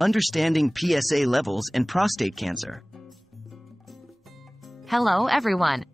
Understanding PSA levels and prostate cancer. Hello, everyone.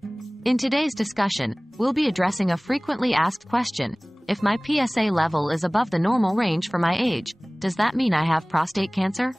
In today's discussion, we'll be addressing a frequently asked question. If my PSA level is above the normal range for my age, does that mean I have prostate cancer?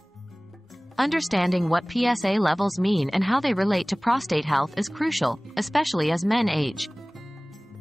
Understanding what PSA levels mean and how they relate to prostate health is crucial, especially as men age.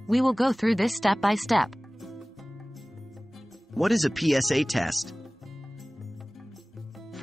We will go through this step by step. What is a PSA test?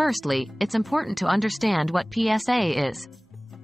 Firstly, it's important to understand what PSA is.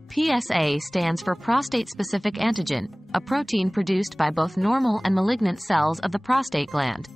PSA stands for prostate specific antigen, a protein produced by both normal and malignant cells of the prostate gland.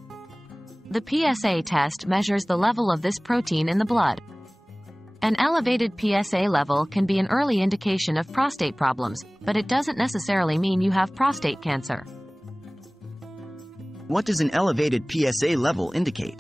The PSA test measures the level of this protein in the blood. An elevated PSA level can be an early indication of prostate problems, but it doesn't necessarily mean you have prostate cancer. What does an elevated PSA level indicate?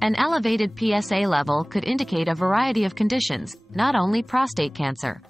An elevated PSA level could indicate a variety of conditions, not only prostate cancer.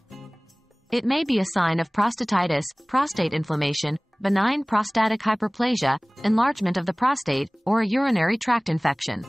It may be a sign of prostatitis, prostate inflammation, benign prostatic hyperplasia, enlargement of the prostate, or a urinary tract infection.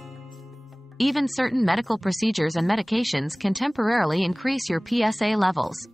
Even certain medical procedures and medications can temporarily increase your PSA levels.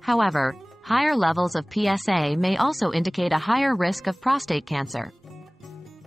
However, higher levels of PSA may also indicate a higher risk of prostate cancer.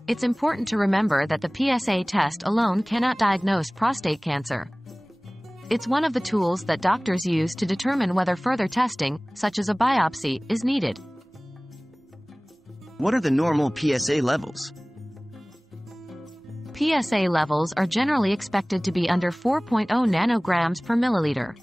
It's important to remember that the PSA test alone cannot diagnose prostate cancer. It's one of the tools that doctors use to determine whether further testing, such as a biopsy, is needed. What are the normal PSA levels? PSA levels are generally expected to be under 4.0 nanograms per milliliter.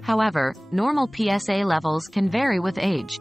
However, normal PSA levels can vary with age.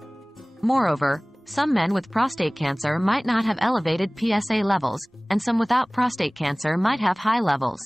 Moreover, some men with prostate cancer might not have elevated PSA levels, and some without prostate cancer might have high levels.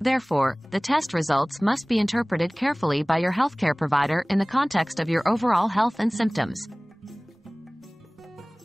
Therefore, the test results must be interpreted carefully by your healthcare provider in the context of your overall health and symptoms.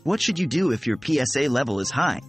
What should you do if your PSA level is high?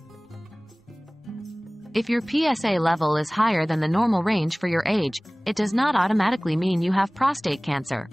If your PSA level is higher than the normal range for your age, it does not automatically mean you have prostate cancer.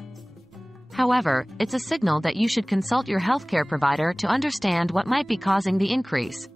However, it's a signal that you should consult your healthcare provider to understand what might be causing the increase.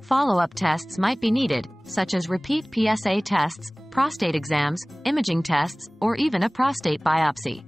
Follow-up tests might be needed, such as repeat PSA tests, prostate exams, imaging tests, or even a prostate biopsy.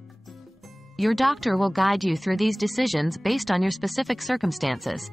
Your doctor will guide you through these decisions based on your specific circumstances.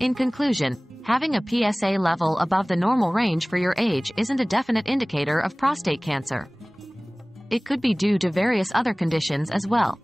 In conclusion, having a PSA level above the normal range for your age isn't a definite indicator of prostate cancer. It could be due to various other conditions as well.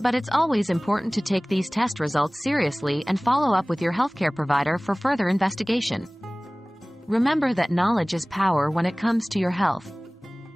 But it's always important to take these test results seriously and follow up with your healthcare provider for further investigation. Remember that knowledge is power when it comes to your health.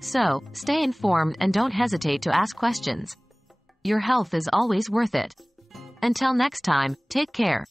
So, stay informed and don't hesitate to ask questions. Your health is always worth it. Until next time, take care.